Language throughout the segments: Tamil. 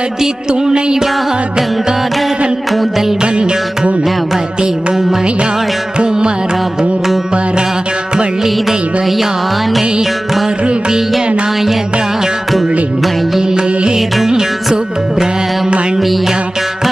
கணபதி துணைவா கங்காதரன் புதல்வன் குணவதி உமையாள் குமரா குருபரா வள்ளி தெய்வ யானை மருவிய நாயகா. துள்ளிமயிலேறும் சுப்பிரமணியா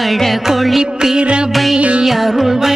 அழகொழி பிறவை அருள்வடி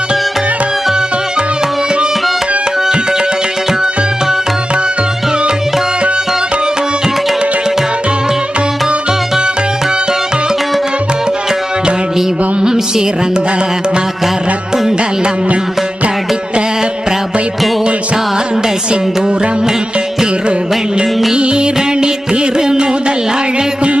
சிந்தூரமும் திருவண்ணீரணி திருநுதல் அழகும்.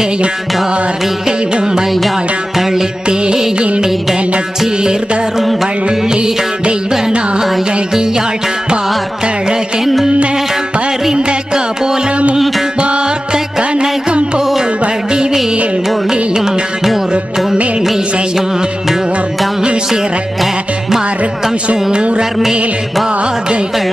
செய்யும் காரிகை உம்மையாள் அளித்தே இனிதன சீர்தரும் வள்ளி தெய்வநாயகியாள். பார்த்தழகென்ன பரிந்த கபோலமும் வார்த்த கனகம் போல் வடிவேல் ஒளியும் முறுப்பு மேல் மிசையும் மூர்க்கம் சிறக்க மறுக்கம் சூரர் மேல் வாதுகள்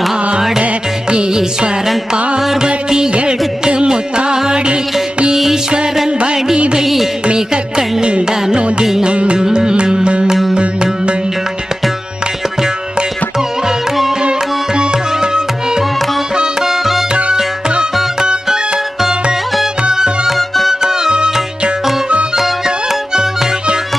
ஆட ஈஸ்வரன் பார்வதி எடுத்து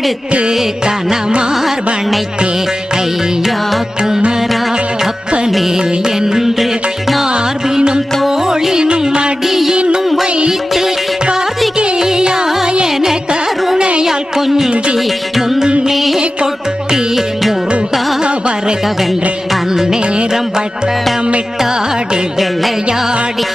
கையால் எடுத்து கனமார்பனைத்தே ஐயா குமரா அப்பனே என்று மார்பினும் தோளினும் மடியினும் வைத்து கார்த்திகேயா என கருணையால் கொஞ்சி முன்னே கொட்டி முருகா வருகவென்று அந்நேரம் வட்டமிட்டாடி விளையாடி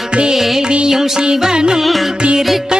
தேவியும் சிவனும் திருக்க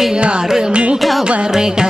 கருள் புரியாறு முக வருக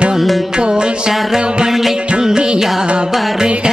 பொன் போல் சரவணை புண்ணியா வருக.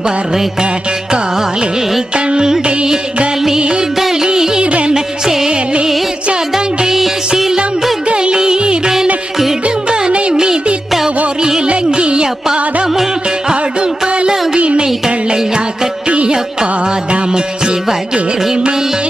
வருக. காலில் தண்டை கலீர் கலீரென சேலே சதங்கை சிலம்பு கலீரென இடும்பனை மிதித்த ஓர் இலங்கிய பாதமும் அடும் பல வினைகளை அகற்றிய பாதமும். சிவகிரி மீதனில்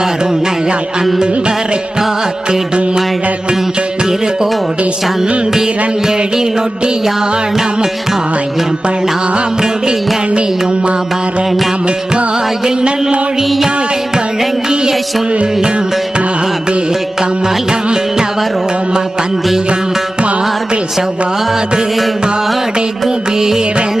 காத்திடும் அழகும் இரு கோடி சந்திரன் எழிலொட்டியாணமும் ஆயிரம் பணாமுடி அணியும் ஆபரணமும். வாயில் நன்மொழியாய் வழங்கிய சொல்லும் நாவே கமலம் நவரோம பந்தியும் மார்பில் செவ்வாது வாடை குபேரன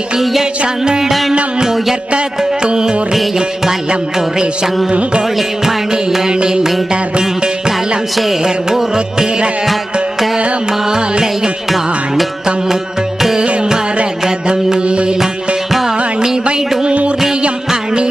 ஒழுகிய சந்தனம் உயர்க்க தூரியும் வலம் பொறி சங்கொழி மணியணி மிடரும். நலம் சேர் உருத்திர அக்க மாலையும் மாணிக்கம் முத்து மரகதம் நீலம் ஆணி வைடூரியம் அணி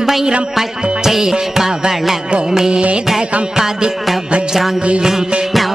பச்சை பவள கோமேதகம் பதித்த வஜ்ராங்கியும்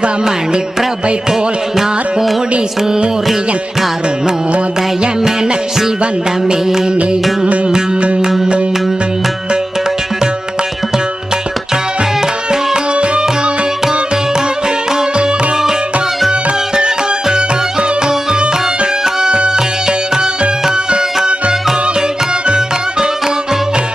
நவமணி பிரபை போல் நாற்கோடி சூரியன் அருணோதயமென சிவந்த மேனியும்.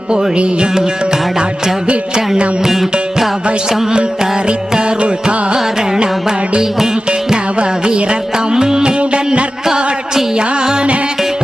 பொழியும் கடாட்ச விட்டணமும் கவசம் தரித்தருள் காரண வடிவும் நவ நவவீரர் தம்முடன் நற்காட்சியான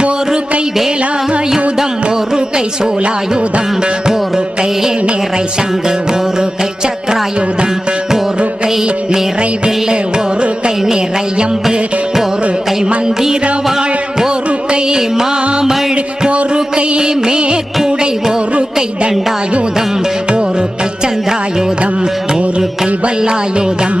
ஒரு கை வேலாயுதம் ஒரு கை சூலாயுதம் ஒரு கை நிறை சங்கு ஒரு கை சக்கராயுதம் ஒரு கை நிறைவில்லு ஒரு கை நிறையம்பு ஒரு கை மந்திரவாள் ஒரு கை மாமழ் ஒரு கை மேற்கு ஒரு கை தண்டாயுதம் ஒரு கை சந்திராயுதம் ஒரு கை வல்லாயுதம்.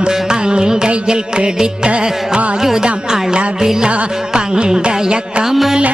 அங்கையில் பிடித்த ஆயுதம் அளவிலா பங்கைய கமல.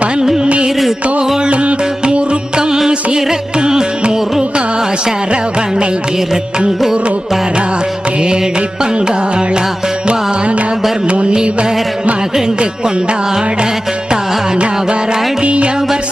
பன்னிரு தோளும் முறுக்கம் சிறக்கும் முருகா சரவணை இருக்கும் குருபரா. ஏழை பங்காளா வானவர் முனிவர் மகிழ்ந்து கொண்டாட தானவர் அடியவர்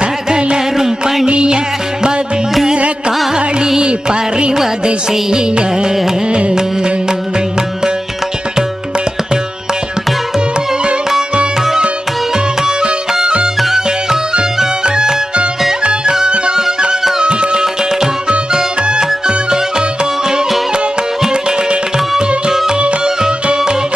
பணிய பத்திர காளி பறிவது செய்ய.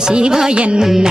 சிவா என்ன?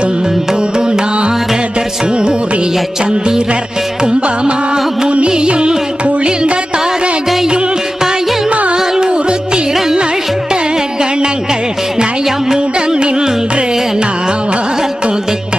தும்புரு நாரதர் சூரிய சந்திரர் கும்பமா முனியும் குளிர்ந்த தாரகையும் அயல்மால் ஒரு திறன் அஷ்ட கணங்கள் நயமுடன் நின்று நாவால் துதிக்க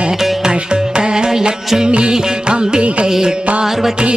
அஷ்டலட்சுமி அம்பிகை பார்வதி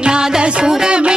நாத சுரமே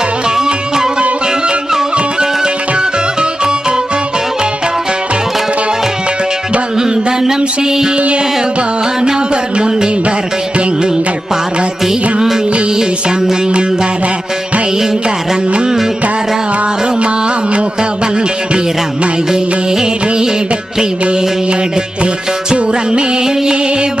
ஐங்கரன் முன்கர ஆறுமா முகவன் பிரமையிலேறி வெற்றி வேல் எடுத்து சூரன் மேல் ஏவ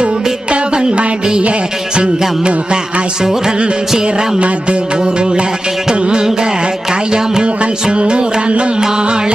துடித்தவன் மடிய சிங்கமுக அசூரன் சிரமது உருள துங்க கயமுகன் சூரனும் மாள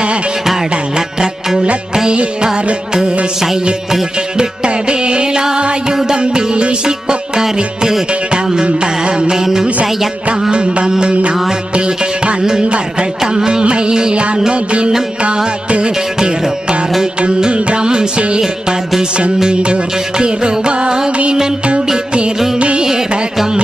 அடலற்ற குலத்தை அறுத்து சயித்து விட்ட வேலாயுதம் வீசி கொக்கரித்து தம்பமெனும் சயத்தம்பம் நாட்டி அன்பர்கள் தம்மை அனுதினம் காத்து திருப்பரங்குன்றம் சேர்ப்பதி செந்தூர் திருவாவினன் குடி திருவேரகம்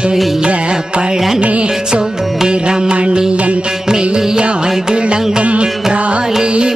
துய்ய பழனே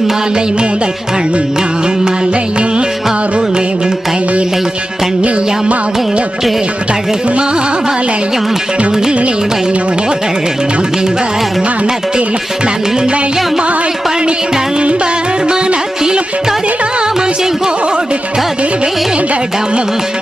மலை முதல் அண்ணாமலையும் அருள்மேவும் கையிலை கண்ணியமாவும் ஒற்று கழுகுமாமலையும் முன்னிவையோர்கள் முனிவர் மனத்தில் நன்மயமாய் பணி நண்பர் மனத்திலும் கதிராமம் செங்கோடு கதிர்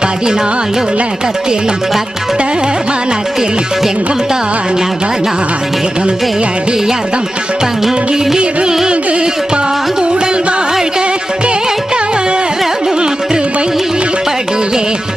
பதினாலு உலகத்திலும் பக்தர் மனத்தில் எங்கும் தானவனாயிருந்து அடியர்தம் பங்கிலிருந்து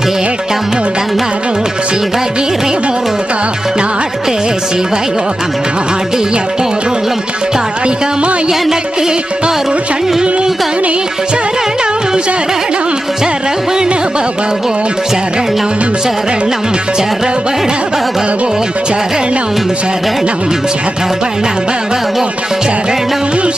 ஏட்டமுடன் அருள் சிவகிரி முருகா நாட்டு சிவயோகம் ஆடிய பொருளும் காட்டிகமாய் எனக்கு அருள் சண்முகனே. சரணம் சரணம் சரவண பவவோம் சரணம் சரணம் சரவண பவவோம் சரணம் சரணம் சரவண பவவோம் சரணம்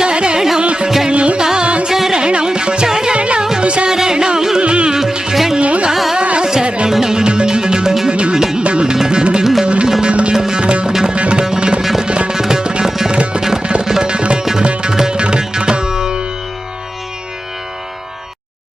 சரணம் கண்கா சரணம் சரணம் சரணம்.